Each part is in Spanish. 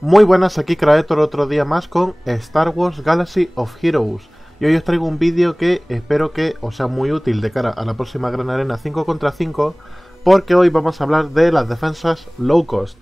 Muy buenas, aquí Kraetor otro día más con Star Wars Galaxy of Heroes. Y hoy os traigo un vídeo que espero que os sea muy útil de cara a la próxima Gran Arena 5 contra 5, porque hoy vamos a hablar de las defensas low cost.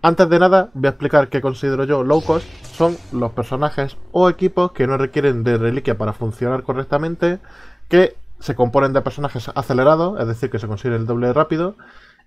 Antes de nada, voy a explicar qué considero yo low cost. Son los personajes o equipos que no requieren de reliquia para funcionar correctamente, que se componen de personajes acelerados, es decir, que se consiguen el doble rápido,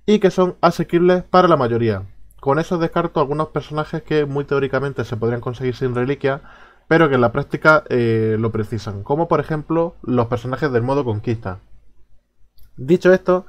y que son asequibles para la mayoría. Con eso descarto algunos personajes que muy teóricamente se podrían conseguir sin reliquia, pero que en la práctica eh, lo precisan, como por ejemplo los personajes del modo conquista. Dicho esto,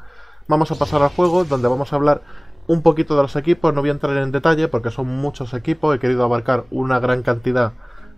vamos a pasar al juego donde vamos a hablar un poquito de los equipos, no voy a entrar en detalle porque son muchos equipos, he querido abarcar una gran cantidad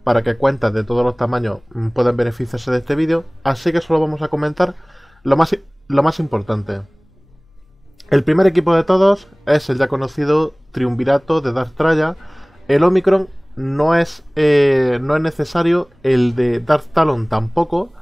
para que cuentas de todos los tamaños mm, puedan beneficiarse de este vídeo, así que solo vamos a comentar lo más, lo más importante. El primer equipo de todos es el ya conocido Triunvirato de Darth. El Omicron no es, eh, no es necesario, el de Darth Talon tampoco,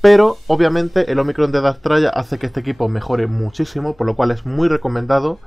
pero obviamente el Omicron de Darth Traya hace que este equipo mejore muchísimo, por lo cual es muy recomendado.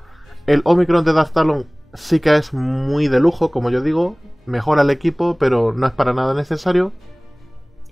El Omicron de Darth Talon sí que es muy de lujo, como yo digo, mejora el equipo, pero no es para nada necesario.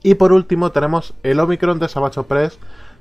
Y por último tenemos el Omicron de Sabacho Press,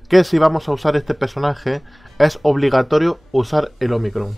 que si vamos a usar este personaje es obligatorio usar el Omicron.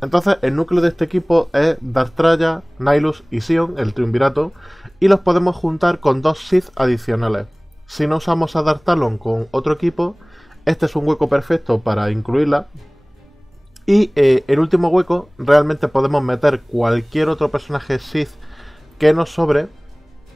Entonces el núcleo de este equipo es Traya, Nihilus y Sion, el triunvirato, y los podemos juntar con dos Sith adicionales. Si no usamos a Darth Talon con otro equipo, este es un hueco perfecto para incluirla. Y eh, el último hueco, realmente podemos meter cualquier otro personaje Sith que nos sobre,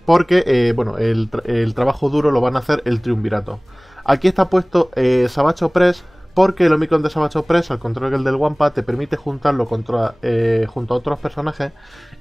porque eh, bueno, el, el, trabajo duro lo van a hacer el triunvirato. Aquí está puesto eh, Sabacho Press porque el Omicron de Sabacho Press, al contrario que el del Wampa, te permite juntarlo contra, eh, junto a otros personajes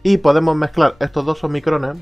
y podemos mezclar estos dos Omicrones,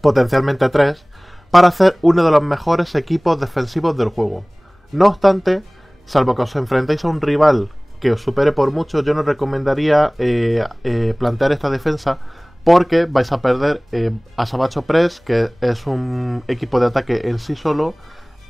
potencialmente tres, para hacer uno de los mejores equipos defensivos del juego. No obstante, salvo que os enfrentéis a un rival que os supere por mucho, yo no recomendaría eh, plantear esta defensa porque vais a perder a Sabacho Press, que es un equipo de ataque en sí solo,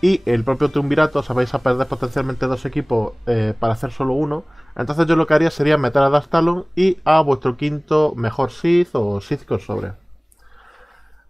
y el propio Triunvirato os vais a perder potencialmente dos equipos eh, para hacer solo uno. Entonces yo lo que haría sería meter a Dastalon y a vuestro quinto mejor Sith o Sith os sobre.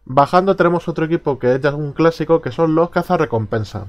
Bajando tenemos otro equipo que es ya un clásico que son los cazarrecompensas.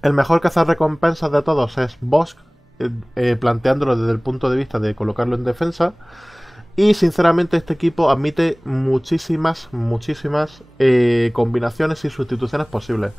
El mejor cazarrecompensas de todos es Bosk, eh, eh, planteándolo desde el punto de vista de colocarlo en defensa. Y sinceramente este equipo admite muchísimas, muchísimas combinaciones y sustituciones posibles.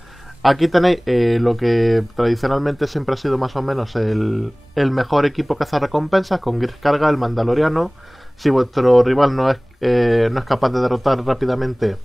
Aquí tenéis eh, lo que tradicionalmente siempre ha sido más o menos el, mejor equipo que hace recompensas con Gris Carga, el Mandaloriano. Si vuestro rival no es, eh, no es capaz de derrotar rápidamente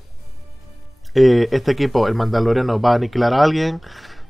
eh, este equipo, el Mandaloriano va a aniquilar a alguien.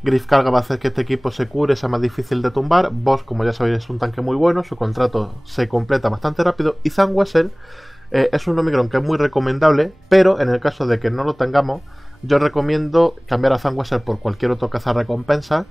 Griff Carga va a hacer que este equipo se cure, sea más difícil de tumbar. Boss, como ya sabéis, es un tanque muy bueno, su contrato se completa bastante rápido. Y Zan Wessel es un Omicron que es muy recomendable, pero en el caso de que no lo tengamos, yo recomiendo cambiar a Zangwessel por cualquier otro recompensa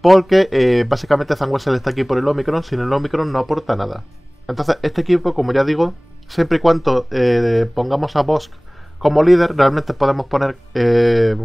porque eh, básicamente Zangwessel está aquí por el Omicron, sin el Omicron no aporta nada. Entonces, este equipo, como ya digo, siempre y cuando eh, pongamos a Bosk como líder, realmente podemos poner eh,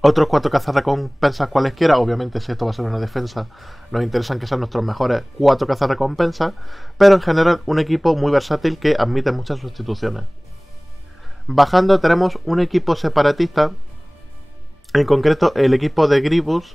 otros cuatro recompensas cualesquiera. Obviamente, si esto va a ser una defensa, nos interesan que sean nuestros mejores cuatro recompensas. Pero en general, un equipo muy versátil que admite muchas sustituciones. Bajando tenemos un equipo separatista, en concreto el equipo de Gribus,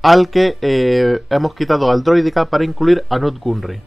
al que eh, hemos quitado al Droidica para incluir a Nut Gunry.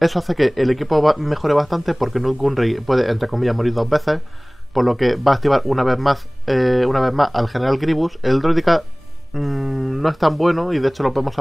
Eso hace que el equipo mejore bastante porque Nut Gunry puede, entre comillas, morir dos veces, por lo que va a activar una vez más, eh, una vez más al general Gribus. El Droidica mm, no es tan bueno y de hecho lo podemos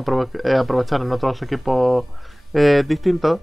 eh, aprovechar en otros equipos distintos.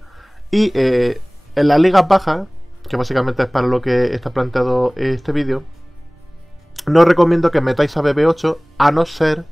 Y en la liga baja que básicamente es para lo que está planteado este vídeo, no recomiendo que metáis a BB8 a no ser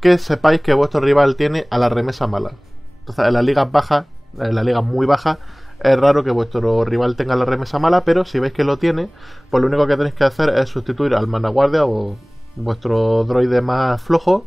que sepáis que vuestro rival tiene a la remesa mala. Entonces, en las ligas bajas, en las ligas muy bajas, es raro que vuestro rival tenga la remesa mala, pero si veis que lo tiene, pues lo único que tenéis que hacer es sustituir al mana guardia o vuestro droide más flojo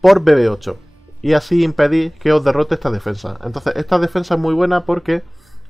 por BB8. Y así impedir que os derrote esta defensa. Entonces, esta defensa es muy buena porque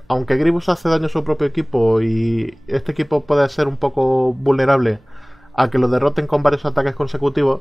aunque Gribus hace daño a su propio equipo y este equipo puede ser un poco vulnerable a que lo derroten con varios ataques consecutivos,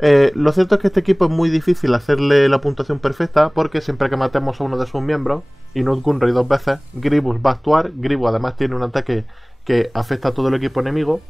Eh, lo cierto es que este equipo es muy difícil hacerle la puntuación perfecta porque siempre que matemos a uno de sus miembros, y no Gunray dos veces, Gribus va a actuar. Gribus además tiene un ataque que afecta a todo el equipo enemigo.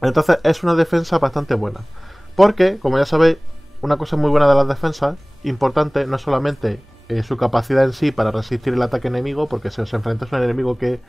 Entonces es una defensa bastante buena. Porque, como ya sabéis, una cosa muy buena de las defensas, importante, no solamente eh, su capacidad en sí para resistir el ataque enemigo, porque si os enfrentáis a un enemigo que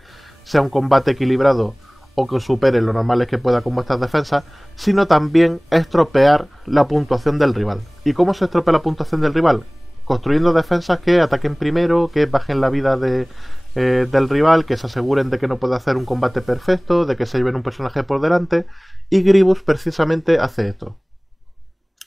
sea un combate equilibrado o que supere lo normal es que pueda con vuestras defensas, sino también estropear la puntuación del rival. ¿Y cómo se estropea la puntuación del rival? Construyendo defensas que ataquen primero, que bajen la vida de, eh, del rival, que se aseguren de que no puede hacer un combate perfecto, de que se lleven un personaje por delante, y Gribus precisamente hace esto.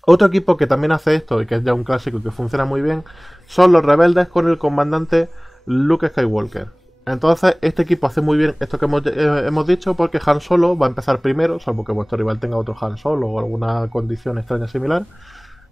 Otro equipo que también hace esto y que es ya un clásico y que funciona muy bien son los rebeldes con el comandante Luke Skywalker. Entonces, este equipo hace muy bien esto que eh, hemos, dicho porque Han Solo va a empezar primero, salvo que vuestro rival tenga otro Han Solo o alguna condición extraña similar.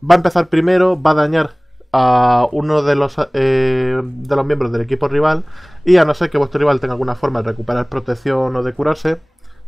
Va a empezar primero, va a dañar a uno de los, eh, de los miembros del equipo rival y a no ser que vuestro rival tenga alguna forma de recuperar protección o de curarse,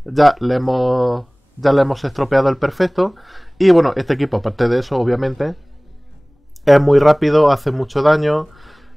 ya le hemos, ya le hemos estropeado el perfecto. Y bueno, este equipo, aparte de eso, obviamente, es muy rápido, hace mucho daño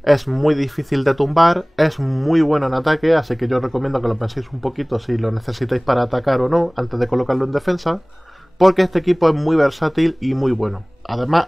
es muy difícil de tumbar, es muy bueno en ataque, así que yo recomiendo que lo penséis un poquito si lo necesitáis para atacar o no, antes de colocarlo en defensa, porque este equipo es muy versátil y muy bueno. Además,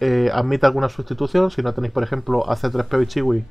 eh, admite alguna sustitución, si no tenéis por ejemplo a C3PO y Chiwi,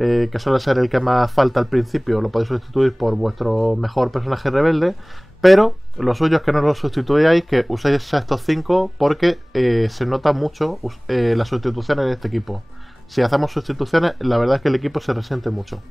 eh, que suele ser el que más falta al principio, lo podéis sustituir por vuestro mejor personaje rebelde, pero lo suyo es que no lo sustituyáis, que uséis a estos 5 porque eh, se nota mucho la sustitución en este equipo si hacemos sustituciones, la verdad es que el equipo se resiente mucho.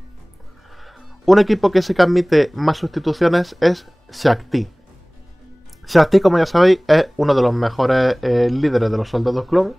Un equipo que sí que admite más sustituciones es Shakti. Shakti, como ya sabéis, es uno de los mejores eh, líderes de los soldados clon.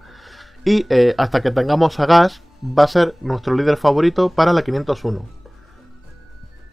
Y eh, hasta que tengamos a Gas, va a ser nuestro líder favorito para la 501.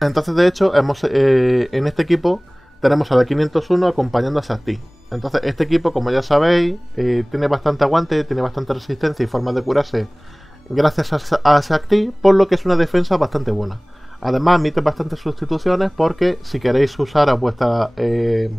Entonces, de hecho, hemos, eh, en este equipo tenemos a la 501 acompañando a Shakti. Entonces, este equipo, como ya sabéis, tiene bastante aguante, tiene bastante resistencia y formas de curarse gracias a, Shakti, por lo que es una defensa bastante buena. Además, admite bastantes sustituciones porque si queréis usar a vuestra, eh,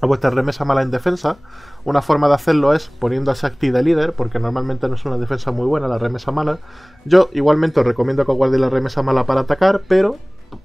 a vuestra remesa mala en defensa, una forma de hacerlo es poniendo a Shakti de líder, porque normalmente no es una defensa muy buena la remesa mala. Yo igualmente os recomiendo que guardéis la remesa mala para atacar, pero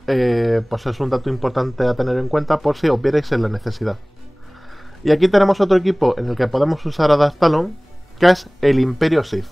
eh, pues es un dato importante a tener en cuenta por si os vierais en la necesidad. Y aquí tenemos otro equipo en el que podemos usar a Dastalon, que es el Imperio Sith.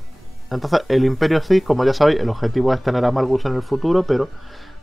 Entonces, el Imperio Sith, como ya sabéis, el objetivo es tener a Malgus en el futuro, pero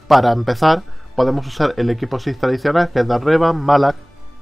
para empezar, podemos usar el equipo Sith tradicional, que es Darrevan, Malak,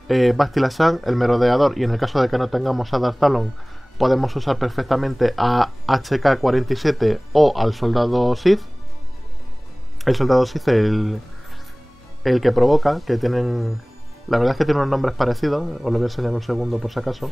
eh, Bastilasan, el Merodeador, y en el caso de que no tengamos a Darth Talon, podemos usar perfectamente a HK-47 o al Soldado Sith. El Soldado Sith, el, el que provoca, que tienen... La verdad es que tienen unos nombres parecidos, os lo voy a enseñar un segundo por si acaso.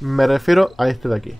Me refiero a este de aquí.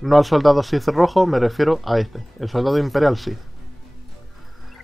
No al soldado Sith rojo, me refiero a este, el soldado imperial Sith.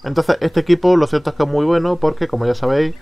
Entonces, este equipo lo cierto es que es muy bueno porque, como ya sabéis,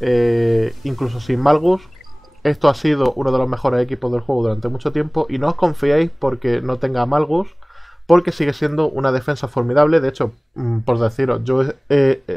eh, incluso sin Malgus, esto ha sido uno de los mejores equipos del juego durante mucho tiempo y no os confiéis porque no tenga Malgus, porque sigue siendo una defensa formidable. De hecho, mm, por deciros, yo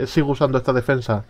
sigo usando esta defensa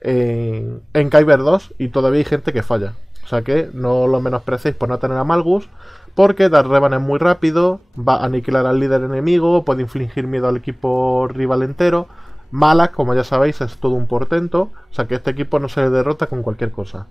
en, en Kyber 2 y todavía hay gente que falla. O sea que no lo menosprecéis por no tener a Malgus, porque Darrevan es muy rápido, va a aniquilar al líder enemigo, puede infligir miedo al equipo rival entero. Malak, como ya sabéis, es todo un portento, o sea que este equipo no se le derrota con cualquier cosa.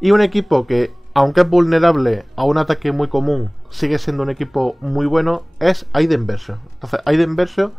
Y un equipo que, aunque es vulnerable a un ataque muy común, sigue siendo un equipo muy bueno, es Aiden Versio. Entonces, Aiden Versio,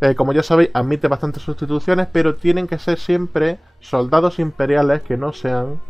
eh, como ya sabéis, admite bastantes sustituciones, pero tienen que ser siempre soldados imperiales que no sean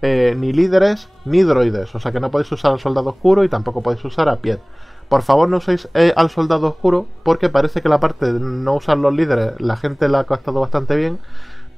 eh, ni líderes ni droides. O sea que no podéis usar al soldado oscuro y tampoco podéis usar a Piet. Por favor no uséis eh, al soldado oscuro porque parece que la parte de no usar los líderes la gente la ha costado bastante bien.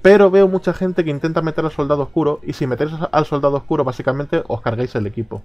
Pero veo mucha gente que intenta meter al soldado oscuro y si metéis al soldado oscuro básicamente os cargáis el equipo.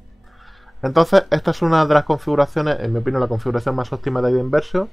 Entonces esta es una de las configuraciones, en mi opinión la configuración más óptima de Inversio.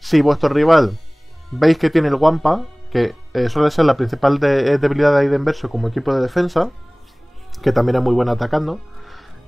Si vuestro rival veis que tiene el Wampa, que eh, suele ser la principal debilidad de Inversio como equipo de defensa, que también es muy buena atacando.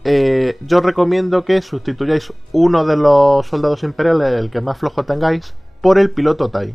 Eh, yo recomiendo que sustituyáis uno de los soldados imperiales, el que más flojo tengáis, por el piloto Tai.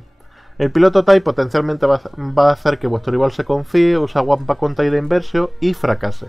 El piloto type potencialmente va, a hacer que vuestro rival se confíe, usa Wampa contra Aida Inversio y fracase.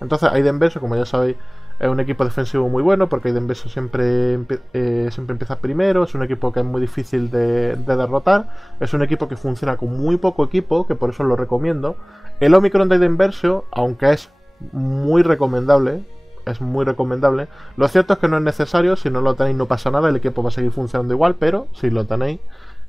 Entonces Aida Inversio, como ya sabéis, es un equipo defensivo muy bueno porque Aida Inversio siempre, eh, siempre empieza primero, es un equipo que es muy difícil de, derrotar, es un equipo que funciona con muy poco equipo, que por eso lo recomiendo. El Omicron de Aida Inversio, aunque es muy recomendable, es muy recomendable. Lo cierto es que no es necesario, si no lo tenéis no pasa nada, el equipo va a seguir funcionando igual, pero si lo tenéis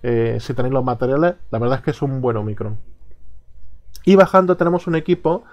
eh, si tenéis los materiales, la verdad es que es un buen Omicron. Y bajando tenemos un equipo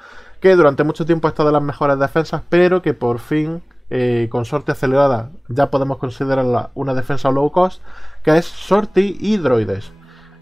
que durante mucho tiempo ha estado de las mejores defensas, pero que por fin, eh, con sorte acelerada, ya podemos considerarla una defensa low cost, que es Sorti y Droides.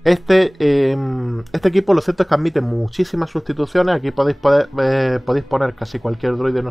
Este, em, este equipo lo cierto es que admite muchísimas sustituciones. Aquí podéis, eh, podéis poner casi cualquier droide no,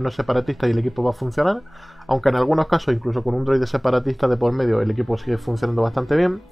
no, separatista y el equipo va a funcionar. Aunque en algunos casos, incluso con un droide separatista de por medio, el equipo sigue funcionando bastante bien.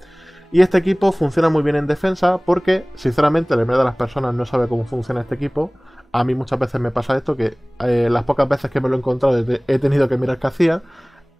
Y este equipo funciona muy bien en defensa porque, sinceramente, la mayoría de las personas no sabe cómo funciona este equipo. A mí muchas veces me pasa esto, que eh, las pocas veces que me lo he encontrado he tenido que mirar qué hacía.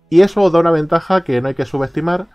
Y eso da una ventaja que no hay que subestimar.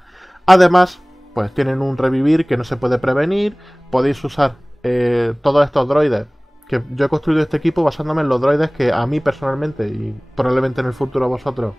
Además, pues tienen un revivir que no se puede prevenir. Podéis usar eh, todos estos droides. Que yo he construido este equipo basándome en los droides que a mí personalmente y probablemente en el futuro a vosotros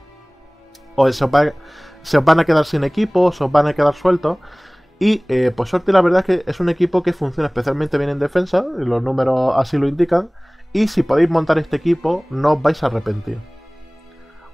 o se os, van a quedar sin equipo, os van a quedar sueltos. Y eh, pues suerte la verdad es que es un equipo que funciona especialmente bien en defensa, los números así lo indican, y si podéis montar este equipo no os vais a arrepentir.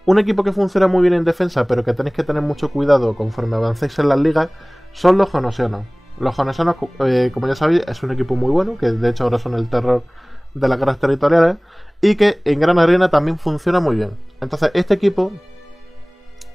Un equipo que funciona muy bien en defensa, pero que tenéis que tener mucho cuidado conforme avancéis en las ligas, son los Genosianos. Los Genosianos, eh, como ya sabéis, es un equipo muy bueno, que de hecho ahora son el terror de las guerras territoriales, y que en Gran Arena también funciona muy bien. Entonces, este equipo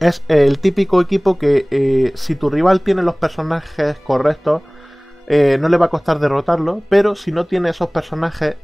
es el típico equipo que eh, si tu rival tiene los personajes correctos, eh, no le va a costar derrotarlo, pero si no tiene esos personajes,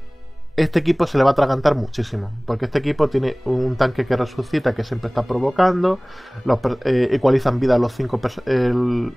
este equipo se le va a atragantar muchísimo. Porque este equipo tiene un tanque que resucita que siempre está provocando, los, eh, ecualizan vida a los cinco,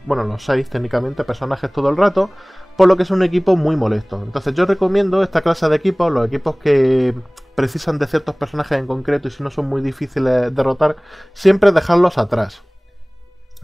bueno, los seis técnicamente personajes todo el rato, por lo que es un equipo muy molesto. Entonces yo recomiendo esta clase de equipos, los equipos que precisan de ciertos personajes en concreto y si no son muy difíciles de derrotar, siempre dejarlos atrás.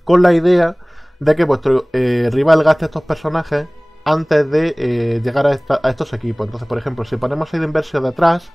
Con la idea de que vuestro eh, rival gaste estos personajes antes de eh, llegar a, estos equipos. Entonces, por ejemplo, si ponemos de Inversio detrás,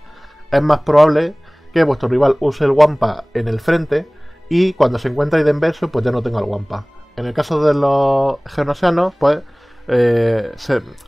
es más probable que vuestro rival use el Wampa en el frente y cuando se encuentra Inversio, pues ya no tenga el Wampa. En el caso de los genosianos, pues eh,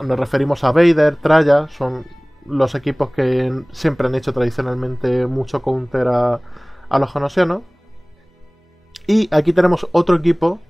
nos referimos a Vader, Traya, son los equipos que siempre han hecho tradicionalmente mucho counter a, los genosianos. Y aquí tenemos otro equipo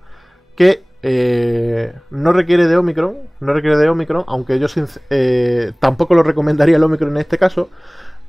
que eh, no requiere de Omicron, no requiere de Omicron, aunque yo eh, tampoco lo recomendaría el Omicron en este caso,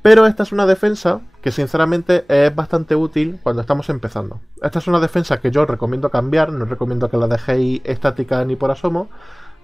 pero esta es una defensa que sinceramente es bastante útil cuando estamos empezando. Esta es una defensa que yo recomiendo cambiar, no recomiendo que la dejéis estática ni por asomo,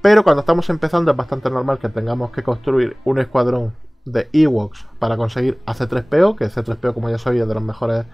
pero cuando estamos empezando es bastante normal que tengamos que construir un escuadrón de Ewoks para conseguir a C3PO, que C3PO como ya sabía de los mejores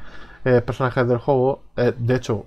eh, personajes del juego. de hecho,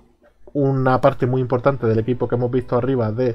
una parte muy importante del equipo que hemos visto arriba de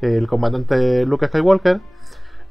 eh, el comandante Luke Skywalker.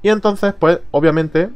Y entonces, pues, obviamente,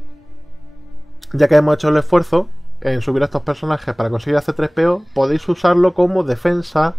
ya que hemos hecho el esfuerzo en subir a estos personajes para conseguir a C3PO, podéis usarlo como defensa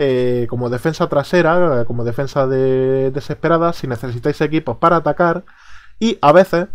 eh, como defensa trasera, como defensa de desesperada, si necesitáis equipos para atacar. Y a veces,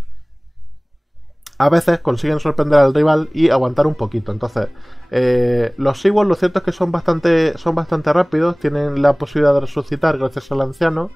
a veces consiguen sorprender al rival y aguantar un poquito. Entonces, eh, los Seawolf lo cierto es que son bastante, son bastante rápidos, tienen la posibilidad de resucitar gracias al anciano.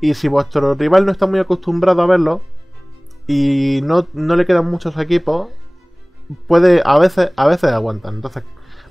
Y si vuestro rival no está muy acostumbrado a verlo y no, no le quedan muchos equipos, puede, a veces, a veces aguantan. Entonces,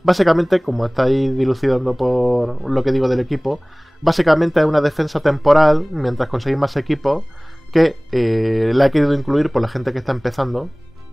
Básicamente, como estáis dilucidando por lo que digo del equipo, básicamente es una defensa temporal mientras conseguís más equipos que eh, la he querido incluir por la gente que está empezando.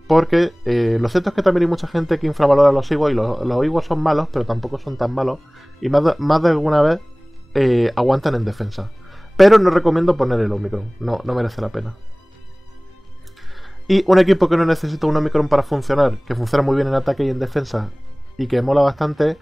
Porque eh, lo cierto es que también hay mucha gente que infravalora los Ewoks y los, los son malos, pero tampoco son tan malos. Y más de, alguna vez eh, aguantan en defensa. Pero no recomiendo poner el Omicron, no merece la pena. Y un equipo que no necesita un Omicron para funcionar, que funciona muy bien en ataque y en defensa, y que mola bastante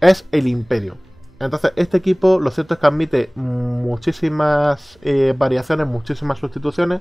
es el Imperio. Entonces, este equipo lo cierto es que admite muchísimas eh, variaciones, muchísimas sustituciones.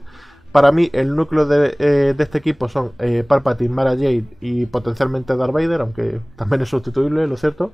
Para mí, el núcleo de, eh, este equipo son eh, Palpatine, Mara Jade y potencialmente Darth aunque también es sustituible, lo cierto.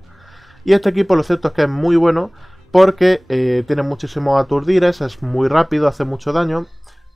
Y este equipo, lo cierto es que es muy bueno porque eh, tiene muchísimos aturdires, es muy rápido, hace mucho daño.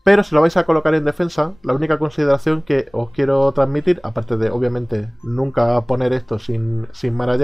Pero si lo vais a colocar en defensa, la única consideración que os quiero transmitir, aparte de obviamente nunca poner esto sin, sin Mara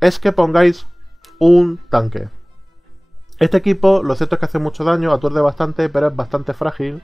es que pongáis un tanque. Este equipo, lo cierto es que hace mucho daño, aturde bastante, pero es bastante frágil.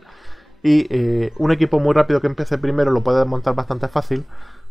Y eh, un equipo muy rápido que empiece primero lo puede desmontar bastante fácil.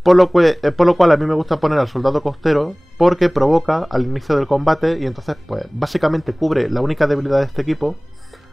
Por lo, eh, por lo cual a mí me gusta poner al soldado costero porque provoca al inicio del combate y entonces pues básicamente cubre la única debilidad de este equipo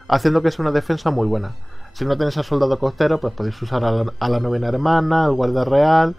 haciendo que sea una defensa muy buena. Si no tenéis al soldado costero pues podéis usar a la, novena hermana, al guardia real,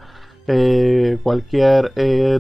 eh, cualquier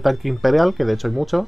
tanque imperial, que de hecho hay mucho.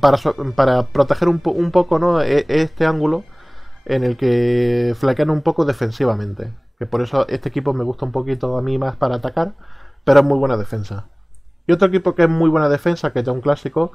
para, para, proteger un, poco ¿no? E, este ángulo en el que flaquean un poco defensivamente. Que por eso este equipo me gusta un poquito a mí más para atacar, pero es muy buena defensa. Y otro equipo que es muy buena defensa, que es ya un clásico,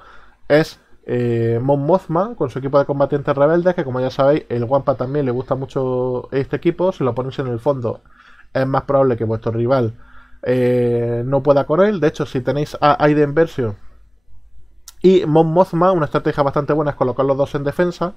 es eh, Mon Mothma, con su equipo de combatientes rebeldes, que como ya sabéis, el Wampa también le gusta mucho este equipo. Si lo ponéis en el fondo, es más probable que vuestro rival eh, no pueda con él. De hecho, si tenéis a Aiden Versio y Mon Mothma, una estrategia bastante buena es colocar los dos en defensa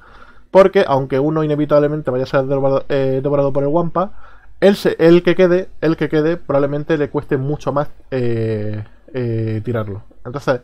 porque aunque uno inevitablemente vaya a ser devorado, eh, por el Wampa, el, el, que quede, el que quede probablemente le cueste mucho más tirarlo. Entonces,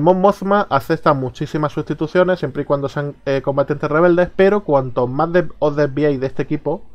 Mon Mothma acepta muchísimas sustituciones siempre y cuando sean combatientes rebeldes, pero cuanto más os desviéis de este equipo,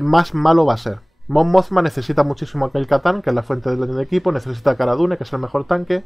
más malo va a ser. Mon Mothma necesita muchísimo a Katan, que es la fuente del equipo, necesita a Karadune, que es el mejor tanque,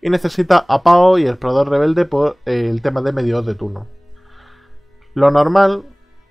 y necesita a Pao y el explorador rebelde por el tema de medios de turno. Lo normal,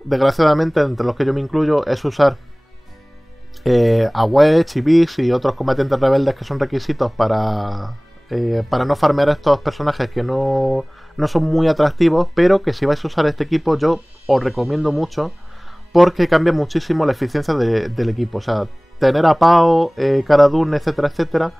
desgraciadamente, entre los que yo me incluyo, es usar eh, a Wedge y Beast y otros combatientes rebeldes que son requisitos para, eh, para no farmear a estos personajes que no, no son muy atractivos, pero que si vais a usar este equipo yo os recomiendo mucho porque cambia muchísimo la eficiencia del equipo. O sea, tener a Pao, eh, etcétera, etcétera,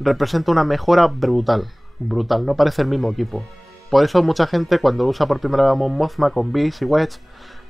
representa una mejora brutal. Brutal, no parece el mismo equipo. Por eso mucha gente cuando usa por primera vez Mon Mothma con Beast y Wedge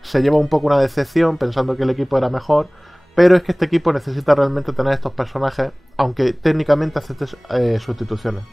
se lleva un poco una decepción pensando que el equipo era mejor. Pero es que este equipo necesita realmente tener estos personajes, aunque técnicamente acepte eh, sustituciones.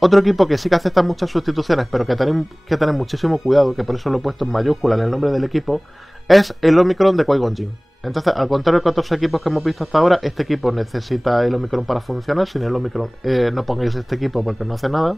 Otro equipo que sí que acepta muchas sustituciones, pero que tienen que tener muchísimo cuidado, que por eso lo he puesto en mayúscula en el nombre del equipo, es el Omicron de Qui-Gon. Entonces, al contrario que otros equipos que hemos visto hasta ahora, este equipo necesita el Omicron para funcionar. Sin el Omicron, eh, no pongáis este equipo porque no hace nada.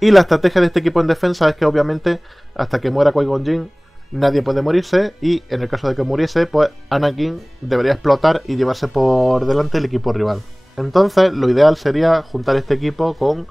Y la estrategia de este equipo en defensa es que obviamente hasta que muera Qui-Gon nadie puede morirse y en el caso de que muriese pues Anakin debería explotar y llevarse por delante el equipo rival. Entonces lo ideal sería juntar este equipo con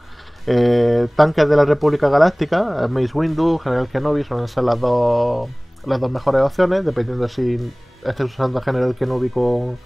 eh, tanques de la República Galáctica, Mace Windu, General Kenobi suelen ser las dos, las dos mejores opciones dependiendo si estés usando General Kenobi con,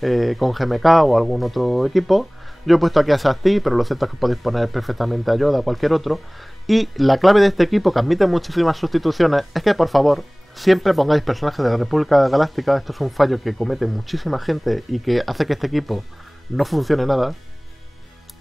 eh, con GMK o algún otro equipo. Yo he puesto aquí a Shakti, pero lo cierto es que podéis poner perfectamente a Yoda o cualquier otro. Y la clave de este equipo, que admite muchísimas sustituciones, es que por favor siempre pongáis personajes de la República Galáctica. Esto es un fallo que comete muchísima gente y que hace que este equipo no funcione nada.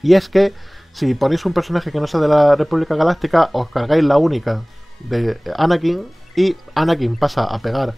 Y es que si ponéis un personaje que no sea de la República Galáctica, os cargáis la única de Anakin y Anakin pasa a pegar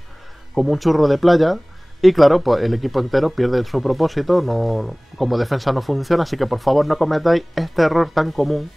como un churro de playa y claro, pues el equipo entero pierde su propósito, no, como defensa no funciona, así que por favor no cometáis este error tan común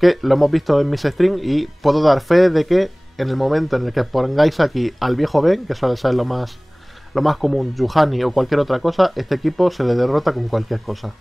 que lo hemos visto en mis streams y puedo dar fe de que en el momento en el que pongáis aquí al viejo Ben, que suele ser lo más, lo más común, Yuhani o cualquier otra cosa, este equipo se le derrota con cualquier cosa.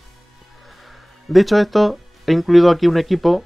Dicho esto, he incluido aquí un equipo,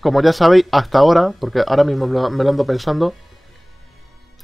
como ya sabéis, hasta ahora, porque ahora mismo me lo ando pensando,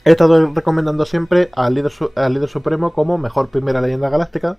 He estado recomendando siempre al líder, al líder supremo como mejor primera leyenda galáctica.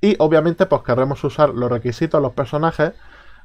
Y obviamente pues querremos usar los requisitos, los personajes,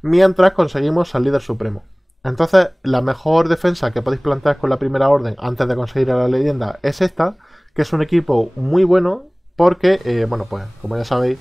mientras conseguimos al líder supremo. Entonces, la mejor defensa que podéis plantear con la primera orden antes de conseguir a la leyenda es esta, que es un equipo muy bueno porque, eh, bueno, pues como ya sabéis,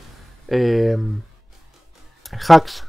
eh, Hacks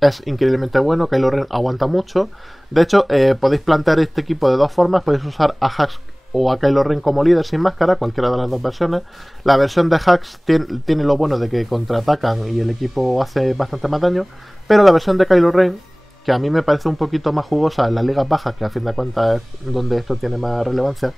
es increíblemente bueno, Kylo Ren aguanta mucho. De hecho, eh, podéis plantear este equipo de dos formas, podéis usar a Hacks o a Kylo Ren como líder sin máscara, cualquiera de las dos versiones. La versión de Hacks tiene, lo bueno de que contraatacan y el equipo hace bastante más daño, pero la versión de Kylo Ren, que a mí me parece un poquito más jugosa en las ligas bajas, que a fin de cuentas es donde esto tiene más relevancia,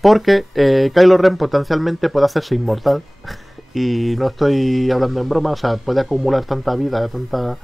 porque eh, Kylo Ren potencialmente puede hacerse inmortal, y no estoy hablando en broma, o sea, puede acumular tanta vida, tanta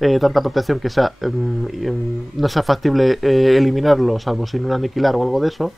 eh, tanta protección que sea em, em, no sea factible eh, eliminarlo, salvo sin un aniquilar o algo de eso.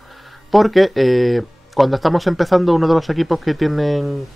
Porque eh, cuando estamos empezando, uno de los equipos que tienen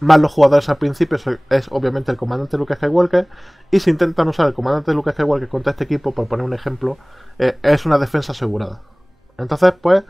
más los jugadores al principio es, obviamente el comandante Luke Skywalker. Y si intentan usar el comandante Luke Skywalker contra este equipo, por poner un ejemplo, es una defensa asegurada. Entonces, pues,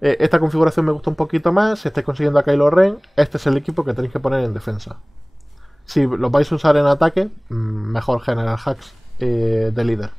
esta configuración me gusta un poquito más. Si estáis consiguiendo a Kylo Ren, este es el equipo que tenéis que poner en defensa. Si lo vais a usar en ataque, mm, mejor General Hacks eh, de líder.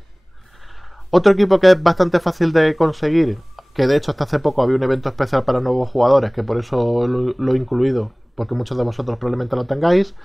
Otro equipo que es bastante fácil de conseguir, que de hecho hasta hace poco había un evento especial para nuevos jugadores, que por eso lo, he incluido, porque muchos de vosotros probablemente lo tengáis,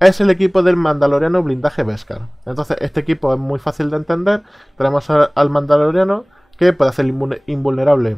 es el equipo del Mandaloriano Blindaje Beskar. Entonces, este equipo es muy fácil de entender. Tenemos al Mandaloriano que puede hacer invulnerable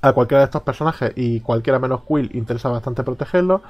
a cualquiera de estos personajes y cualquiera menos Quill interesa bastante protegerlo.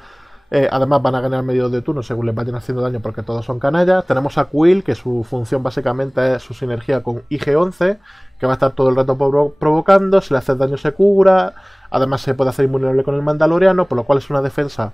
Eh, además van a ganar medio de turno según les vayan haciendo daño porque todos son canallas. Tenemos a Quill, que su función básicamente es su sinergia con IG-11, que va a estar todo el rato provocando, si le hace daño se cura, además se puede hacer invulnerable con el Mandaloriano, por lo cual es una defensa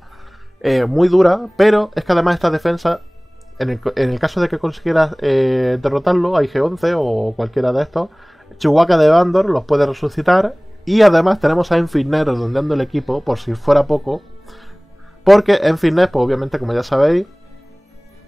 eh, muy dura, pero es que además esta defensa, en el, caso de que consiguieras eh, derrotarlo, a IG-11 o cualquiera de estos, Chihuahua de Bandor los puede resucitar, y además tenemos a Infinite redondeando el equipo, por si fuera poco, porque en pues obviamente, como ya sabéis,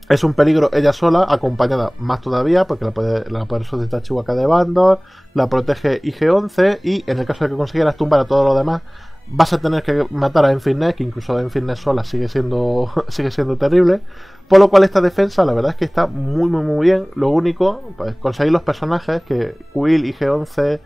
es un peligro ella sola, acompañada más todavía, porque la puede, la puede resucitar Chihuahua de Bandor, la protege IG-11 y en el caso de que consiguieras tumbar a todo lo demás, vas a tener que matar a Enfitness, que incluso Enfitness sola sigue siendo, sigue siendo terrible. Por lo cual esta defensa, la verdad es que está muy, muy, muy bien. Lo único, pues conseguir los personajes, que Quill, IG-11,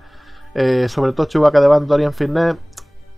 eh, sobre todo Chihuahua de Bandor y Enfitness,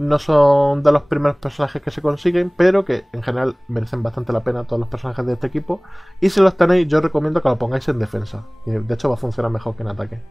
no son de los primeros personajes que se consiguen, pero que en general merecen bastante la pena todos los personajes de este equipo. Y si los tenéis, yo recomiendo que lo pongáis en defensa. Y de hecho va a funcionar mejor que en ataque.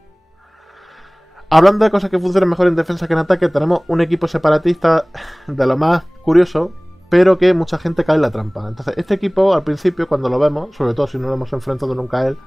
Hablando de cosas que funcionan mejor en defensa que en ataque, tenemos un equipo separatista de lo más curioso, pero que mucha gente cae en la trampa. Entonces, este equipo al principio, cuando lo vemos, sobre todo si no lo hemos enfrentado nunca a él,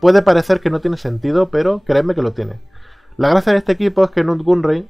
puede parecer que no tiene sentido, pero créeme que lo tiene. La gracia de este equipo es que Nut Gunray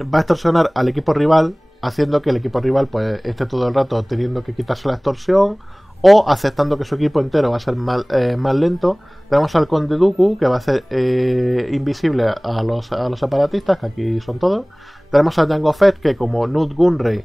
va a extorsionar al equipo rival, haciendo que el equipo rival pues esté todo el rato teniendo que quitarse la extorsión o aceptando que su equipo entero va a ser más, eh, más lento. Tenemos al Conde Dooku, que va a ser eh, invisible a los, a los que aquí son todos. Tenemos a Jango Fett, que como Nut Gunray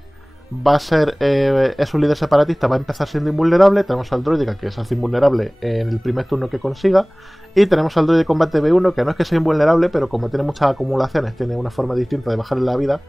va a ser eh, es un líder separatista, va a empezar siendo invulnerable. Tenemos al droide que se hace invulnerable en el primer turno que consiga. Y tenemos al droide de combate B1 que no es que sea invulnerable, pero como tiene muchas acumulaciones, tiene una forma distinta de bajarle la vida.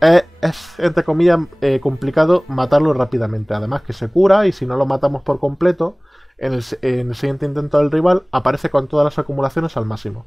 es, entre comillas, eh, complicado matarlo rápidamente. Además que se cura y si no lo matamos por completo, en el, en el siguiente intento del rival aparece con todas las acumulaciones al máximo.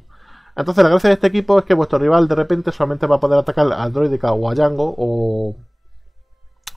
Entonces la gracia de este equipo es que vuestro rival de repente solamente va a poder atacar al droidica o a Django o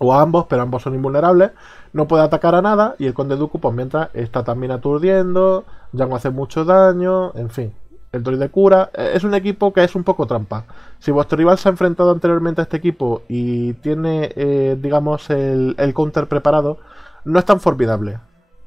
o a ambos, pero ambos son invulnerables, no puede atacar a nada y el conde Dooku pues mientras está también aturdiendo, ya no hace mucho daño, en fin. El droide cura, eh, es un equipo que es un poco trampa. Si vuestro rival se ha enfrentado anteriormente a este equipo y tiene, eh, digamos, el, el counter preparado, no es tan formidable.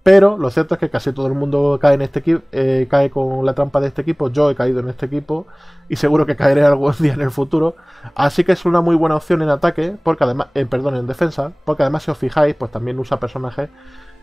Pero lo cierto es que casi todo el mundo cae en este equipo, eh, cae con la trampa de este equipo. Yo he caído en este equipo y seguro que caeré algún día en el futuro. Así que es una muy buena opción en ataque, porque además, eh, perdón, en defensa, porque además si os fijáis, pues también usa personajes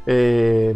eh,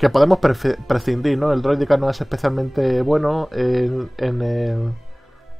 que podemos prescindir, ¿no? El droidica no es especialmente bueno en,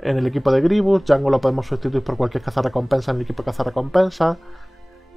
el, equipo de Gribus. Django lo podemos sustituir por cualquier recompensa en el equipo de recompensa.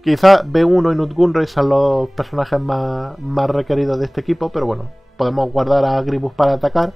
Quizá B1 y Nutgunray son los personajes más, requeridos de este equipo, pero bueno, podemos guardar a Gribus para atacar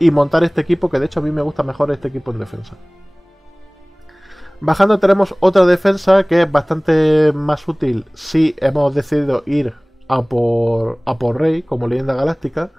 y montar este equipo, que de hecho a mí me gusta mejor este equipo en defensa. Bajando tenemos otra defensa que es bastante más útil si hemos decidido ir a por, a por Rey como leyenda galáctica,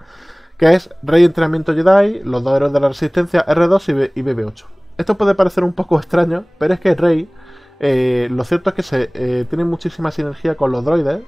que es Rey Entrenamiento Jedi, los dos héroes de la resistencia R2 y, BB8. Esto puede parecer un poco extraño, pero es que Rey eh, lo cierto es que se eh, tiene muchísima sinergia con los droides.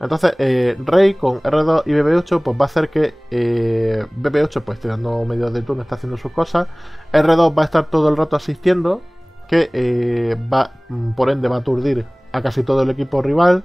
Entonces, eh, Rey con R2 y BB8 pues va a hacer que BB8 pues tirando medio de turno está haciendo sus cosas. R2 va a estar todo el rato asistiendo, que va, mm, por ende va a aturdir a casi todo el equipo rival.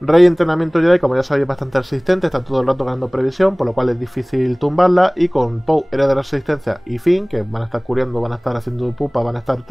Rey entrenamiento Jedi, como ya sabéis, bastante resistente, está todo el rato ganando previsión, por lo cual es difícil tumbarla. Y con Poe, era de resistencia y Finn, que van a estar cubriendo, van a estar haciendo pupa, van a estar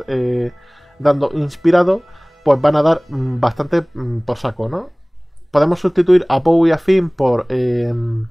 dando inspirado, pues van a dar mm, bastante mm, por saco, ¿no? Podemos sustituir a Poe y a Finn por, em,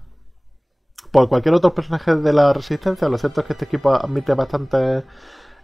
por cualquier otro personaje de la resistencia. Lo cierto es que este equipo admite bastantes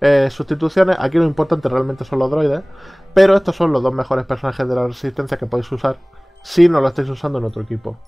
eh, sustituciones. Aquí lo importante realmente son los droides. Pero estos son los dos mejores personajes de la resistencia que podéis usar si no lo estáis usando en otro equipo.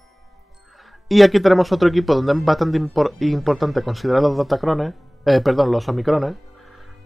Y aquí tenemos otro equipo donde es bastante importante considerar los datacrones, eh, perdón, los omicrones,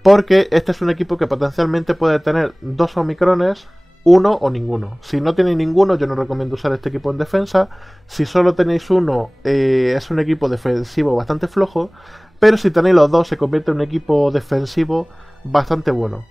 porque este es un equipo que potencialmente puede tener dos omicrones, uno o ninguno. Si no tenéis ninguno, yo no recomiendo usar este equipo en defensa. Si solo tenéis uno, eh, es un equipo defensivo bastante flojo, pero si tenéis los dos, se convierte en un equipo defensivo bastante bueno.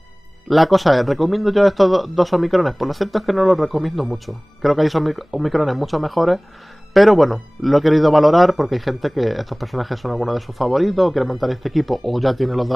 La cosa es, ¿recomiendo yo estos dos omicrones? Pues lo cierto es que no los recomiendo mucho. Creo que hay omicrones mucho mejores. Pero bueno, lo he querido valorar porque hay gente que estos personajes son algunos de sus favoritos, o quiere montar este equipo, o ya tiene los,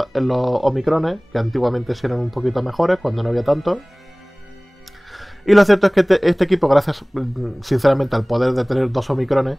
omicrones, que antiguamente eran un poquito mejores cuando no había tanto. Y lo cierto es que este, este equipo, gracias mm, sinceramente al poder de tener dos omicrones,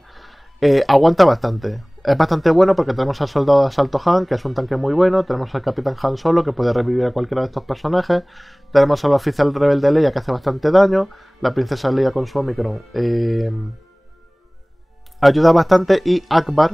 eh, aguanta bastante. Es bastante bueno porque tenemos al soldado de asalto Han, que es un tanque muy bueno. Tenemos al capitán Han Solo, que puede revivir a cualquiera de estos personajes. Tenemos al oficial rebelde Leia, que hace bastante daño. La princesa Leia con su Omicron eh, ayuda bastante. Y Akbar,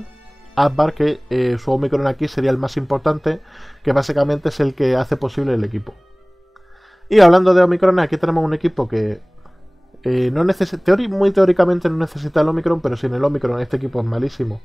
Akbar que eh, su Omicron aquí sería el más importante, que básicamente es el que hace posible el equipo. Y hablando de Omicron, aquí tenemos un equipo que eh, no muy teóricamente no necesita el Omicron, pero sin el Omicron este equipo es malísimo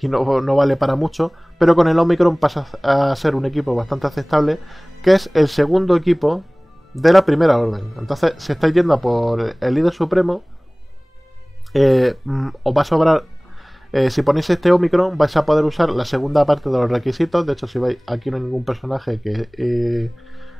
y no, no, vale para mucho. Pero con el Omicron pasa a ser un equipo bastante aceptable, que es el segundo equipo de la primera orden. Entonces, si estáis yendo a por el líder supremo, eh, mm, os va a sobrar. Eh, si ponéis este Omicron, vais a poder usar la segunda parte de los requisitos. De hecho, si veis, aquí no hay ningún personaje que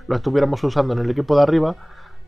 lo estuviéramos usando en el equipo de arriba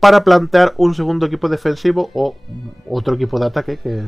para plantear un segundo equipo defensivo o otro equipo de ataque que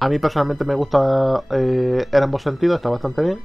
a mí personalmente me gusta eh, en ambos sentidos, está bastante bien.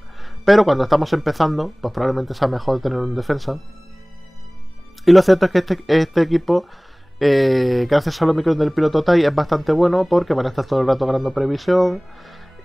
Pero cuando estamos empezando, pues probablemente sea mejor tener un defensa. Y lo cierto es que este, este equipo, eh, gracias a los micros del piloto Tai, es bastante bueno porque van a estar todo el rato ganando previsión.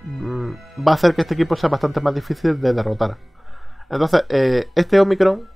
Mm, va a hacer que este equipo sea bastante más difícil de derrotar. Entonces, eh, este Omicron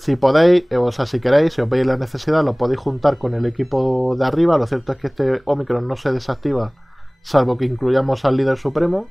si podéis, eh, o sea, si queréis, si os veis la necesidad, lo podéis juntar con el equipo de arriba. Lo cierto es que este Omicron no se desactiva, salvo que incluyamos al líder supremo.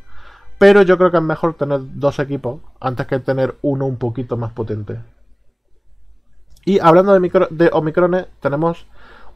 Pero yo creo que es mejor tener dos equipos antes que tener uno un poquito más potente. Y hablando de, micro, de Omicrones, tenemos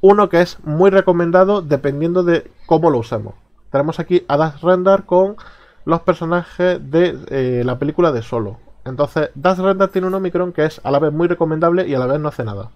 uno que es muy recomendado dependiendo de cómo lo usemos. Tenemos aquí a Dash Render con los personajes de eh, la película de Solo. Entonces, Dash Render tiene un Omicron que es a la vez muy recomendable y a la vez no hace nada.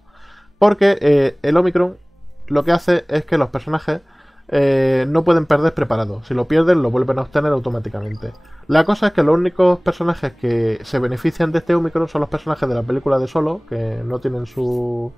Porque eh, el Omicron lo que hace es que los personajes eh, no pueden perder preparados. Si lo pierden, lo vuelven a obtener automáticamente. La cosa es que los únicos personajes que se benefician de este Omicron son los personajes de la película de Solo, que no tienen su.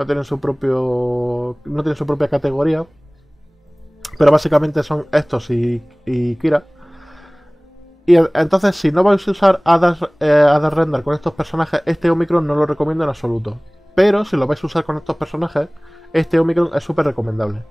No tienen su propio. No tienen su propia categoría. Pero básicamente son estos y, Kira. Y entonces, si no vais a usar Hadas, eh, Render con estos personajes, este Omicron no lo recomiendo en absoluto. Pero si lo vais a usar con estos personajes, este Omicron es súper recomendable.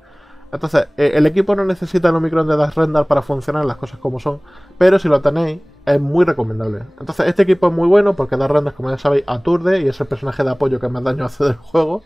Entonces, eh, el equipo no necesita el Omicron de Dash Render para funcionar las cosas como son, pero si lo tenéis, es muy recomendable. Entonces, este equipo es muy bueno porque Dash Render, como ya sabéis, aturde y es el personaje de apoyo que más daño hace del juego.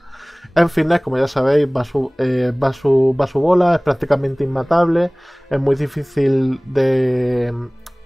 En Fitness, como ya sabéis, va su, eh, va, su, va su bola, es prácticamente inmatable, es muy difícil de,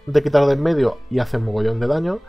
de quitar de en medio y hace un mogollón de daño.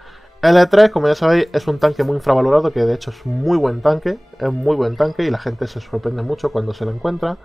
El E3, como ya sabéis, es un tanque muy infravalorado, que de hecho es muy buen tanque, es muy buen tanque y la gente se sorprende mucho cuando se lo encuentra.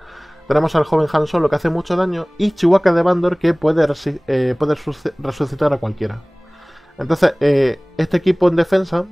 Tenemos al joven Han Solo que hace mucho daño y Chihuahua de Bandor que puede, eh, resucitar a cualquiera. Entonces, eh, este equipo en defensa,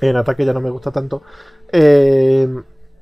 en ataque ya no me gusta tanto, eh,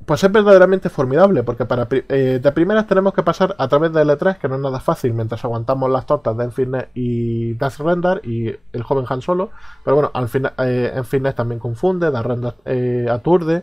pues es verdaderamente formidable, porque para eh, de primeras tenemos que pasar a través de L3, que no es nada fácil, mientras aguantamos las tortas de Infinite y Dash Render y el joven Han Solo. Pero bueno, al final eh, también confunde, Dash Render eh, aturde.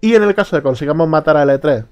Y en el caso de que consigamos matar a L3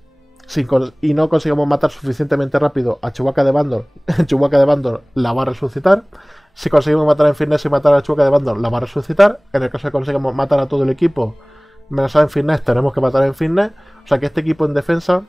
y no consigamos matar suficientemente rápido a Chewbacca de Bandor, Chewbacca de Bandor la va a resucitar. Si conseguimos matar a Infinite y matar a Chewbacca de Bandor, la va a resucitar. En el caso de que consigamos matar a todo el equipo menos en fitness tenemos que matar en fitness. O sea que este equipo en defensa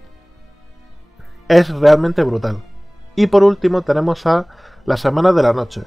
es realmente brutal. Y por último tenemos a la Semana de la Noche,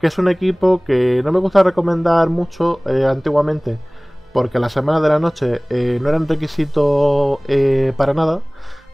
que es un equipo que no me gusta recomendar mucho eh, antiguamente, porque la Semana de la Noche eh, no era un requisito eh, para nada,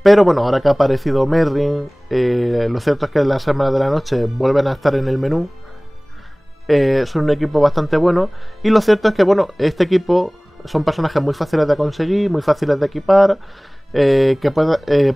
Pero bueno, ahora que ha aparecido Merrin, eh, lo cierto es que las semanas de la noche vuelven a estar en el menú. Eh, son un equipo bastante bueno. Y lo cierto es que, bueno, este equipo son personajes muy fáciles de conseguir, muy fáciles de equipar. Que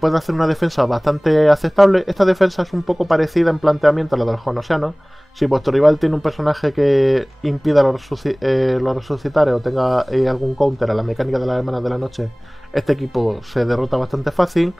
pueden hacer una defensa bastante aceptable. Esta defensa es un poco parecida en planteamiento a la del Geonosiano. Si vuestro rival tiene un personaje que impida los, resucitar o tenga algún counter a la mecánica de las hermanas de la noche, este equipo se derrota bastante fácil.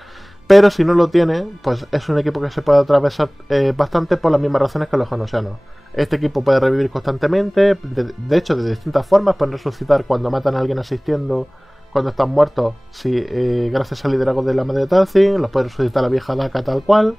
Pero si no lo tiene, pues es un equipo que se puede atravesar eh, bastante por las mismas razones que los genosianos. Este equipo puede revivir constantemente, de, hecho de distintas formas, pueden resucitar cuando matan a alguien asistiendo, cuando están muertos, si, eh, gracias al liderazgo de la madre de Talzin, los puede resucitar la vieja Daka tal cual.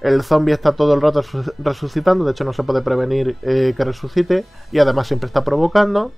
El zombie está todo el rato resucitando, de hecho no se puede prevenir eh, que resucite y además siempre está provocando.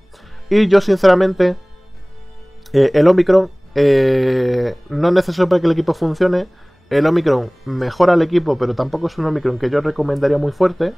Y yo sinceramente, el Omicron eh, no es necesario para que el equipo funcione. El Omicron mejora el equipo, pero tampoco es un Omicron que yo recomendaría muy fuerte.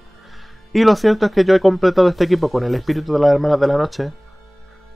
Y lo cierto es que yo he completado este equipo con el espíritu de las hermanas de la noche.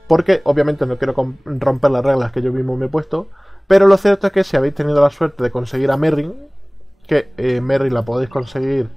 Porque obviamente no quiero romper las reglas que yo mismo me he puesto. Pero lo cierto es que si habéis tenido la suerte de conseguir a Merrin, que eh, Merrin la podéis conseguir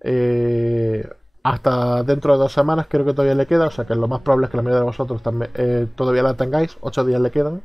eh, hasta dentro de dos semanas, creo que todavía le queda. O sea que lo más probable es que la mayoría de vosotros eh, todavía la tengáis. Ocho días le quedan.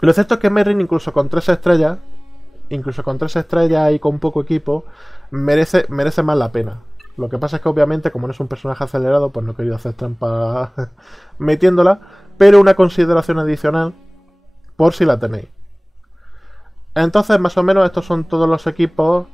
Lo cierto es que Merrin, incluso con tres estrellas, incluso con tres estrellas y con poco equipo, merece, merece más la pena. Lo que pasa es que obviamente, como no es un personaje acelerado, pues no he querido hacer trampa metiéndola, pero una consideración adicional por si la tenéis. Entonces, más o menos, estos son todos los equipos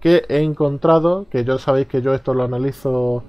que he encontrado, que yo sabéis que yo esto lo analizo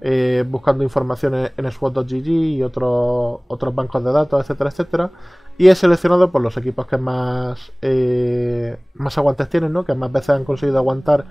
eh, buscando informaciones en SWOT.gg y otros, otros bancos de datos, etcétera, etcétera. Y he seleccionado por los equipos que más, eh, más aguantes tienen, ¿no? que más veces han conseguido aguantar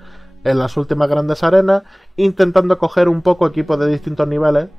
en las últimas grandes arenas, intentando coger un poco equipos de distintos niveles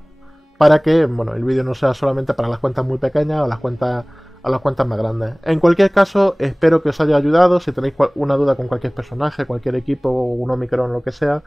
para que bueno, el vídeo no sea solamente para las cuentas muy pequeñas o las cuentas a las cuentas más grandes. En cualquier caso, espero que os haya ayudado. Si tenéis una duda con cualquier personaje, cualquier equipo, un Omicron, lo que sea,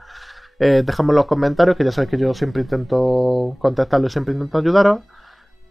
eh, dejadme en los comentarios, que ya sabéis que yo siempre intento contestarlo y siempre intento ayudaros.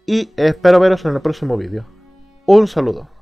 Y espero veros en el próximo vídeo. Un saludo.